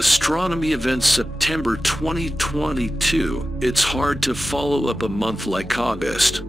Astronomy Events September 2022. It's hard to follow up a month like August.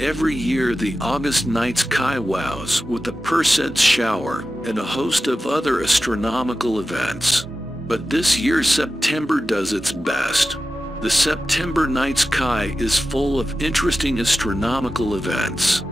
Every year the August night sky wows with the Perseids shower and a host of other astronomical events. But this year September does its best. The September night sky is full of interesting astronomical events.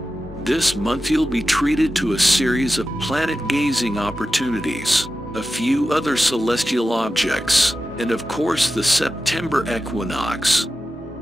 This month you'll be treated to a series of planet-gazing opportunities, a few other celestial objects, and of course the September equinox.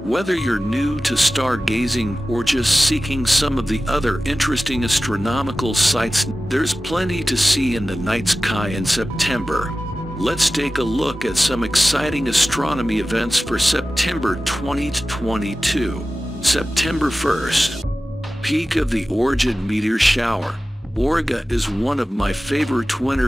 Whether you're new to stargazing or just seeking some of the other interesting astronomical sights, there's plenty to see in the night sky in September. Let's take a look at some exciting astronomy events for September 2022. September 1st. Peak of the Aurigid meteor shower. Auriga is one of my favorite winter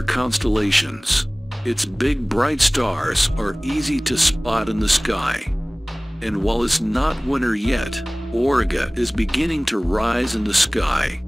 constellations. Its big bright stars are easy to spot in the sky. And while it's not winter yet, Auriga is beginning to rise in the sky.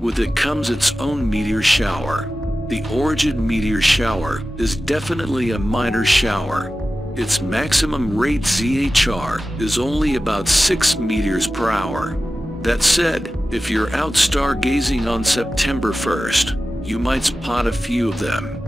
With it comes its own meteor shower. The Aurigid meteor shower is definitely a minor shower. Its maximum rate ZHR is only about 6 meters per hour. That said, if you're out stargazing on September 1st, you might spot a few of them.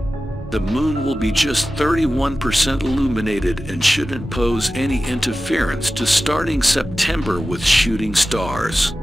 The moon will be just 31% illuminated and shouldn't pose any interference to starting September with shooting stars.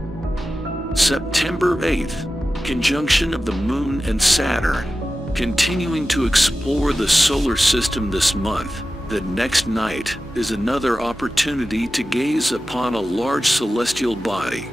September 8th, conjunction of the moon and Saturn. Continuing to explore the solar system this month, the next night is another opportunity to gaze upon a large celestial body.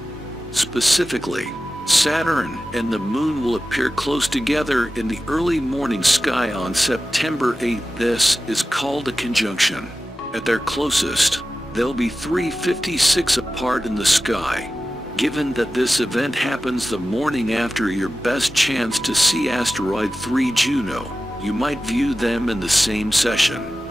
Specifically, Saturn and the Moon will appear close together in the early morning sky on September 8. This is called a conjunction. At their closest, they'll be 356 apart in the sky. Given that this event happens the morning after your best chance to see asteroid 3 Juno, you might view them in the same session.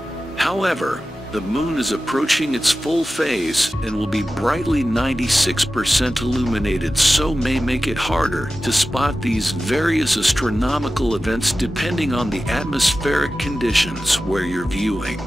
However, the moon is approaching its full phase and will be brightly 96% illuminated so may make it harder to spot these various astronomical events depending on the atmospheric conditions where you're viewing.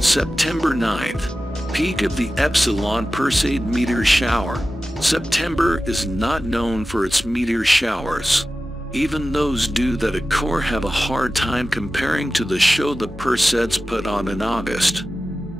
September 9th, peak of the Epsilon Perseid meteor shower. September is not known for its meteor showers. Even those do that occur have a hard time comparing to the show the Perseids put on in August.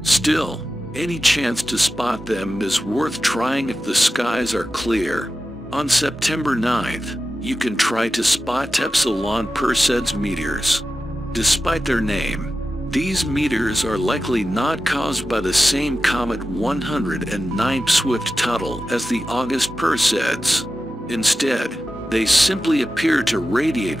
Still, any chance to spot them is worth trying if the skies are clear. On September 9th, you can try to spot Epsilon Perseids meteors. Despite their name, these meteors are likely not caused by the same comet 109 Swift-Tuttle as the August Perseids. Instead, they simply appear to radiate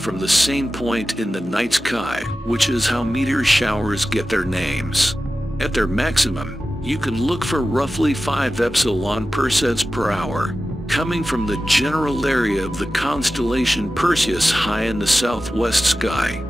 from the same point in the night sky, which is how meteor showers get their names. At their maximum, you can look for roughly 5 epsilon Perseids per hour, coming from the general area of the constellation Perseus high in the southwest sky.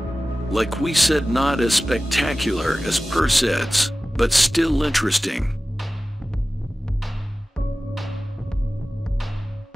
Like we said not as spectacular as Perseids, but still interesting.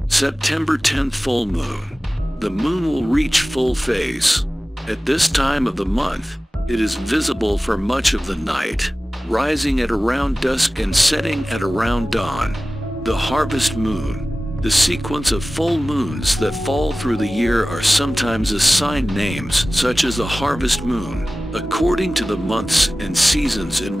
September 10th full moon. The moon will reach full phase. At this time of the month, it is visible for much of the night rising at around dusk and setting at around dawn. The harvest moon. The sequence of full moons that fall through the year are sometimes assigned names, such as the harvest moon, according to the months and seasons in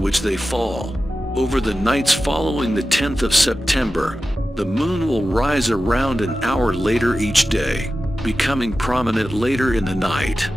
which they fall. Over the nights following the 10th of September, the moon will rise around an hour later each day, becoming prominent later in the night.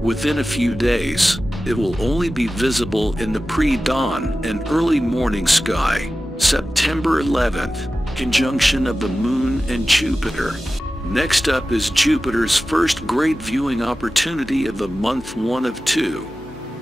Within a few days, it will only be visible in the pre-dawn and early morning sky. September 11th, conjunction of the Moon and Jupiter. Next up is Jupiter's first great viewing opportunity of the month one of two.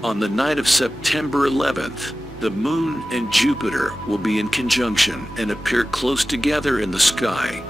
On the night of September 11th, the Moon and Jupiter will be in conjunction and appear close together in the sky.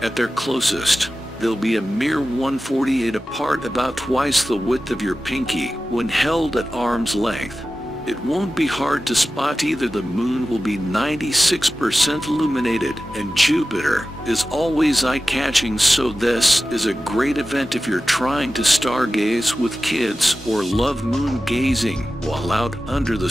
At their closest, they'll be a mere 148 apart about twice the width of your pinky when held at arm's length. It won't be hard to spot either the moon will be 96% illuminated and Jupiter is always eye-catching so this is a great event if you're trying to stargaze with kids or love moon gazing while out under the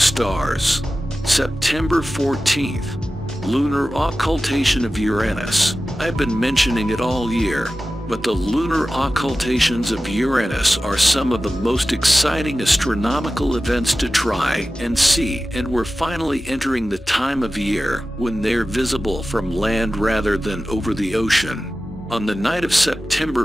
stars. September 14th, Lunar Occultation of Uranus. I've been mentioning it all year, but the lunar occultations of Uranus are some of the most exciting astronomical events to try and see and we're finally entering the time of year when they're visible from land rather than over the ocean. On the night of September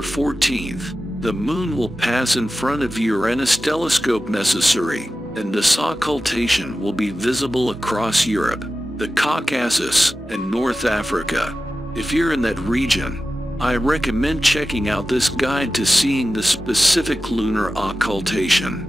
14th, the moon will pass in front of Uranus telescope necessary and this occultation will be visible across Europe, the Caucasus, and North Africa. If you're in that region, I recommend checking out this guide to seeing the specific lunar occultation.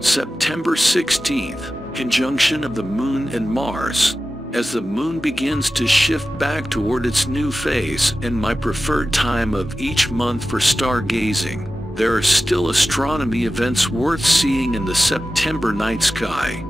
September 16th, conjunction of the Moon and Mars. As the Moon begins to shift back toward its new phase and my preferred time of each month for stargazing, there are still astronomy events worth seeing in the September night sky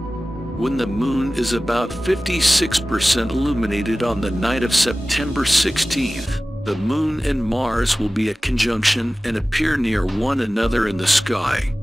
when the moon is about 56% illuminated on the night of September 16th, the moon and Mars will be at conjunction and appear near one another in the sky.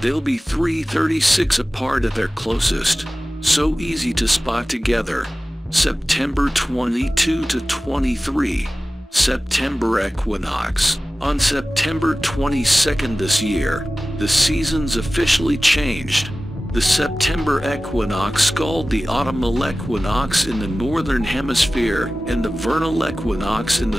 They'll be 336 apart at their closest, so easy to spot together. September 22 to 23, September equinox. On September 22nd this year, the seasons officially changed the September equinox called the autumnal equinox in the northern hemisphere and the vernal equinox in the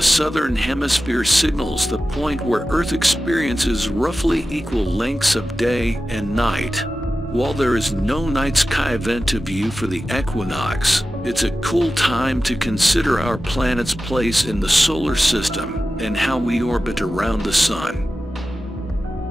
southern hemisphere signals the point where Earth experiences roughly equal lengths of day and night. While there is no night sky event to view for the equinox, it's a cool time to consider our planet's place in the solar system and how we orbit around the sun.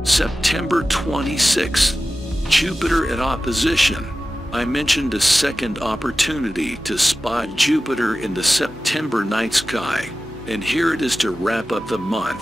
September 26th Jupiter at opposition. I mentioned a second opportunity to spot Jupiter in the September night sky, and here it is to wrap up the month.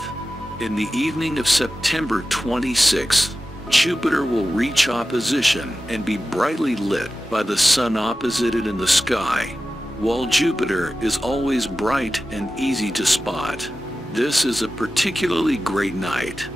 In the evening of September 26, Jupiter will reach opposition and be brightly lit by the sun opposite it in the sky, while Jupiter is always bright and easy to spot. This is a particularly great night.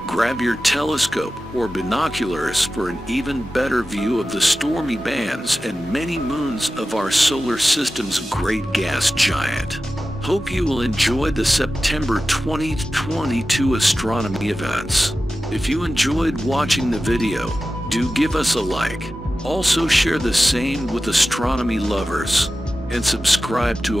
Grab your telescope or binoculars for an even better view of the stormy bands and many moons of our solar system's great gas giant. Hope you will enjoy the September 2022 astronomy events. If you enjoyed watching the video, do give us a like. Also share the same with astronomy lovers. And subscribe to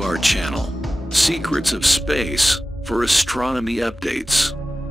our channel, Secrets of Space, for astronomy updates.